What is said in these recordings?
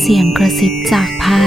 เสียงกระซิบจากไพ่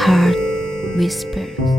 Card Whispers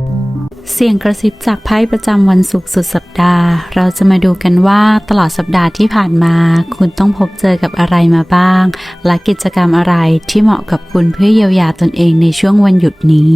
เสียงกระซิบจากไพ่ประจำวันศุกร์สุดสัปดาห์ เราจะมาดูกันว่าตลอดสัปดาห์ที่ผ่านมา คุณต้องพบเจอกับอะไรมาบ้าง และกิจกรรมอะไรที่เหมาะกับคุณเพื่อเยียวยาตนเองในช่วงวันหยุดนี้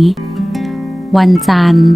วันจันทร์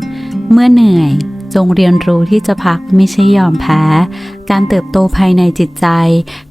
เมื่อเหนื่อย จงเรียนรู้ที่จะพักไม่ใช่ยอมแพ้ การเติบโตภายในจิตใจ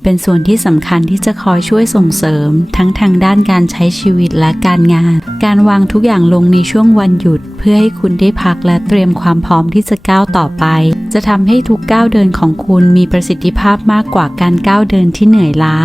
เป็นส่วนที่สำคัญที่จะคอยช่วยส่งเสริม ทั้งทางด้านการใช้ชีวิตและการงาน การวางทุกอย่างลงในช่วงวันหยุด เพื่อให้คุณได้พักและเตรียมความพร้อมที่จะก้าวต่อไป จะทำให้ทุกก้าวเดินของคุณมีประสิทธิภาพมากกว่าการก้าวเดินที่เหนื่อยล้า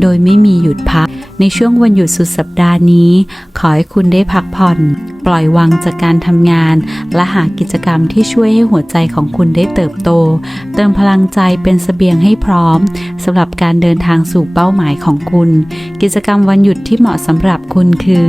โดยไม่มีหยุดพัก ในช่วงวันหยุดสุดสัปดาห์นี้ ขอให้คุณได้พักผ่อน ปล่อยวางจากการทำงาน และหากิจกรรมที่ช่วยให้หัวใจของคุณได้เติบโต เติมพลังใจเป็นเสบียงให้พร้อมสำหรับการเดินทางสู่เป้าหมายของคุณ กิจกรรมวันหยุดที่เหมาะสำหรับคุณคือ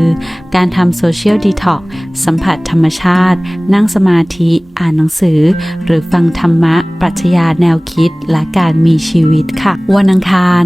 การทำโซเชียลดีท็อกสัมผัสธรรมชาติ นั่งสมาธิ อ่านหนังสือ หรือฟังธรรมะ ปรัชญาแนวคิด และการมีชีวิตค่ะ วันอังคาร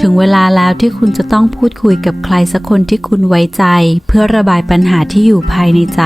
ถึงเวลาแล้วที่คุณจะต้องพูดคุยกับใครสักคนที่คุณไว้ใจ เพื่อระบายปัญหาที่อยู่ภายในใจ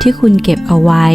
ที่คุณเก็บเอาไว้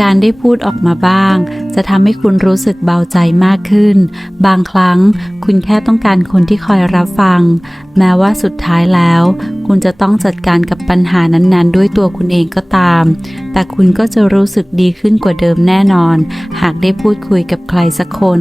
การได้พูดออกมาบ้าง จะทำให้คุณรู้สึกเบาใจมากขึ้น บางครั้งคุณแค่ต้องการคนที่คอยรับฟัง แม้ว่าสุดท้ายแล้ว คุณจะต้องจัดการกับปัญหานั้นๆ ด้วยตัวคุณเองก็ตาม แต่คุณก็จะรู้สึกดีขึ้นกว่าเดิมแน่นอน หากได้พูดคุยกับใครสักคน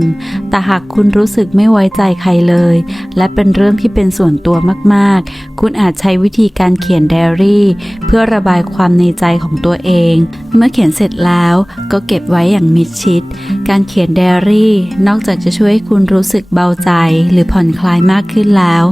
แต่หากคุณรู้สึกไม่ไว้ใจใครเลย และเป็นเรื่องที่เป็นส่วนตัวมากๆ คุณอาจใช้วิธีการเขียนไดอารี่ เพื่อระบายความในใจของตัวเอง เมื่อเขียนเสร็จแล้วก็เก็บไว้อย่างมิดชิดการเขียนไดอารี่ นอกจากจะช่วยให้คุณรู้สึกเบาใจหรือผ่อนคลายมากขึ้นแล้ว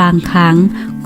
บางครั้ง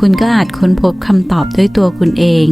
คุณก็อาจค้นพบคำตอบด้วยตัวคุณเอง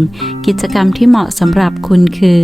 กิจกรรมที่เหมาะสำหรับคุณคือ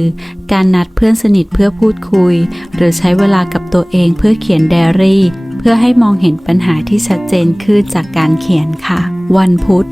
การนัดเพื่อนสนิทเพื่อพูดคุย หรือใช้เวลากับตัวเองเพื่อเขียนไดอารี่ เพื่อให้มองเห็นปัญหาที่ชัดเจนขึ้นจากการเขียนค่ะ วันพุธ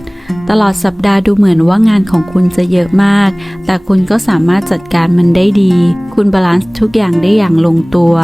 ตลอดสัปดาห์ดูเหมือนว่างานของคุณจะเยอะมาก แต่คุณก็สามารถจัดการมันได้ดี คุณบาลานซ์ทุกอย่างได้อย่างลงตัว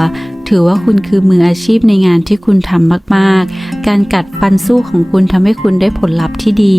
ถือว่าคุณคือมืออาชีพในงานที่คุณทำมากๆ การกัดฟันสู้ของคุณทำให้คุณได้ผลลัพธ์ที่ดี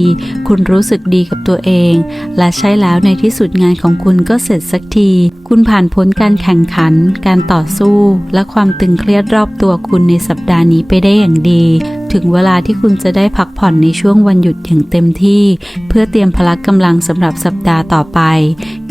คุณรู้สึกดีกับตัวเอง และใช่แล้วในที่สุดงานของคุณก็เสร็จสักที คุณผ่านพ้นการแข่งขัน การต่อสู้ และความตึงเครียดรอบตัวคุณในสัปดาห์นี้ไปได้อย่างดี ถึงเวลาที่คุณจะได้พักผ่อนในช่วงวันหยุดอย่างเต็มที่ เพื่อเตรียมพละกำลังสำหรับสัปดาห์ต่อไป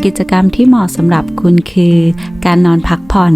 กิจกรรมที่เหมาะสำหรับคุณคือ การนอนพักผ่อน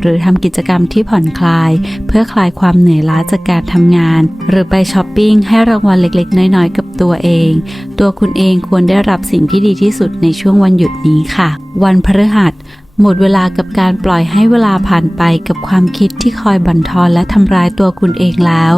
หรือทำกิจกรรมที่ผ่อนคลาย เพื่อคลายความเหนื่อยล้าจากการทำงาน หรือไปช้อปปิ้งให้รางวัลเล็กๆ น้อยๆ กับตัวเอง ตัวคุณเองควรได้รับสิ่งที่ดีที่สุดในช่วงวันหยุดนี้ค่ะ วันพฤหัส หมดเวลากับการปล่อยให้เวลาผ่านไปกับความคิดที่คอยบั่นทอนและทำร้ายตัวคุณเองแล้ว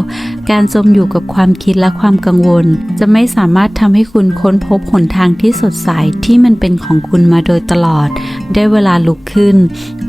การจมอยู่กับความคิดและความกังวล จะไม่สามารถทำให้คุณค้นพบหนทางที่สดใสที่มันเป็นของคุณมาโดยตลอด ได้เวลาลุกขึ้น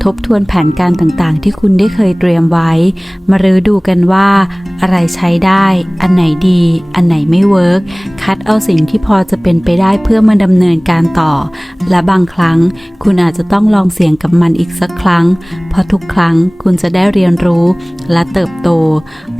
ทบทวนแผนการต่างๆ ที่คุณได้เคยเตรียมไว้ มารื้อดูกันว่า อะไรใช้ได้ อันไหนดี อันไหนไม่เวิร์กคัดเอาสิ่งที่พอจะเป็นไปได้เพื่อมาดำเนินการต่อ และบางครั้งคุณอาจจะต้องลองเสี่ยงกับมันอีกสักครั้ง เพราะทุกครั้งคุณจะได้เรียนรู้และเติบโต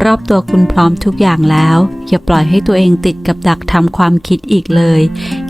รอบตัวคุณพร้อมทุกอย่างแล้ว อย่าปล่อยให้ตัวเองติดกับดักทำความคิดอีกเลย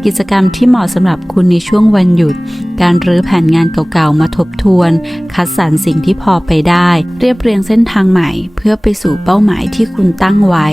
กิจกรรมที่เหมาะสำหรับคุณในช่วงวันหยุด การรื้อแผนงานเก่าๆมาทบทวน คัดสรรสิ่งที่พอไปได้ เรียบเรียงเส้นทางใหม่ เพื่อไปสู่เป้าหมายที่คุณตั้งไว้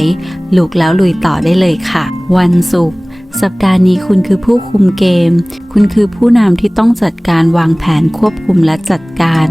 ลุกแล้วลุยต่อได้เลยค่ะ วันศุกร์ สัปดาห์นี้คุณคือผู้คุมเกม คุณคือผู้นำที่ต้องจัดการวางแผนควบคุมและจัดการ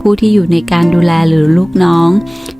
ผู้ที่อยู่ในการดูแลหรือลูกน้อง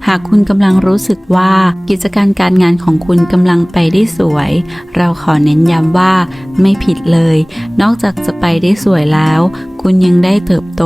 หากคุณกำลังรู้สึกว่ากิจการการงานของคุณกำลังไปได้สวย เราขอเน้นย้ำว่าไม่ผิดเลย นอกจากจะไปได้สวยแล้ว คุณยังได้เติบโต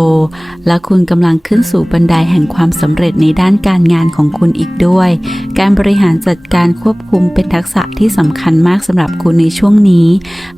และคุณกำลังขึ้นสู่บันไดแห่งความสำเร็จในด้านการงานของคุณอีกด้วย การบริหารจัดการควบคุมเป็นทักษะที่สำคัญมากสำหรับคุณในช่วงนี้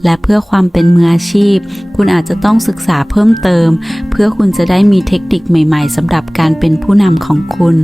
และเพื่อความเป็นมืออาชีพ คุณอาจจะต้องศึกษาเพิ่มเติม เพื่อคุณจะได้มีเทคนิคใหม่ ๆสำหรับการเป็นผู้นำของคุณ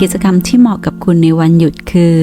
กิจกรรมที่เหมาะกับคุณในวันหยุดคือ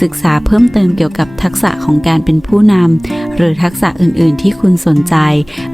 ศึกษาเพิ่มเติมเกี่ยวกับทักษะของการเป็นผู้นำหรือทักษะอื่น ๆ ที่คุณสนใจ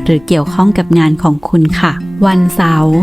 หรือเกี่ยวข้องกับงานของคุณค่ะ วันเสาร์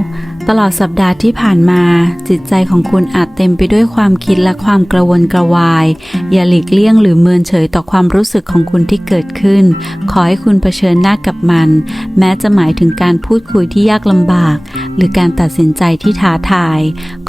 ตลอดสัปดาห์ที่ผ่านมา จิตใจของคุณอาจเต็มไปด้วยความคิดและความกระวนกระวาย อย่าหลีกเลี่ยงหรือเมินเฉยต่อความรู้สึกของคุณที่เกิดขึ้น ขอให้คุณเผชิญหน้ากับมัน แม้จะหมายถึงการพูดคุยที่ยากลำบาก หรือการตัดสินใจที่ท้าทาย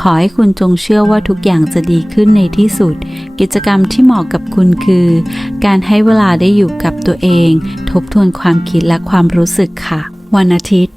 ขอให้คุณจงเชื่อว่าทุกอย่างจะดีขึ้นในที่สุด กิจกรรมที่เหมาะกับคุณคือ การให้เวลาได้อยู่กับตัวเอง ทบทวนความคิดและความรู้สึกค่ะ วันอาทิตย์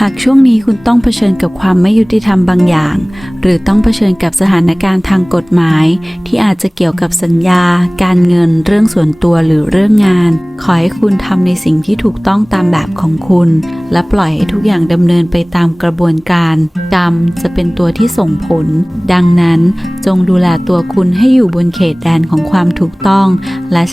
หากช่วงนี้คุณต้องเผชิญกับความไม่ยุติธรรมบางอย่าง หรือต้องเผชิญกับสถานการณ์ทางกฎหมาย ที่อาจจะเกี่ยวกับสัญญา การเงิน เรื่องส่วนตัวหรือเรื่องงาน ขอให้คุณทำในสิ่งที่ถูกต้องตามแบบของคุณและปล่อยให้ทุกอย่างดำเนินไปตามกระบวนการกรรมจะเป็นตัวที่ส่งผล ดังนั้นจงดูแลตัวคุณให้อยู่บนเขตแดนของความถูกต้อง และ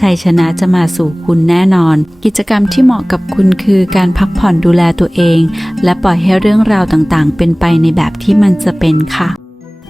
ชัยชนะจะมาสู่คุณแน่นอน กิจกรรมที่เหมาะกับคุณคือการพักผ่อนดูแลตัวเอง และปล่อยให้เรื่องราวต่างๆ เป็นไปในแบบที่มันจะเป็นค่ะ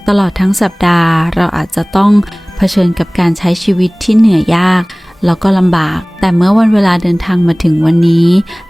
ตลอดทั้งสัปดาห์เราอาจจะต้องเผชิญกับการใช้ชีวิตที่เหนื่อยยาก แล้วก็ลำบาก แต่เมื่อวันเวลาเดินทางมาถึงวันนี้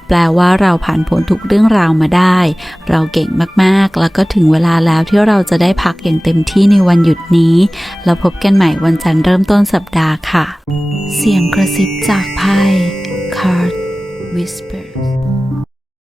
แปลว่าเราผ่านพ้นทุกเรื่องราวมาได้ เราเก่งมากๆ แล้วก็ถึงเวลาแล้วที่เราจะได้พักอย่างเต็มที่ในวันหยุดนี้ เราพบกันใหม่วันจันทร์เริ่มต้นสัปดาห์ค่ะ เสียงกระซิบจากไพ่ Card Whispers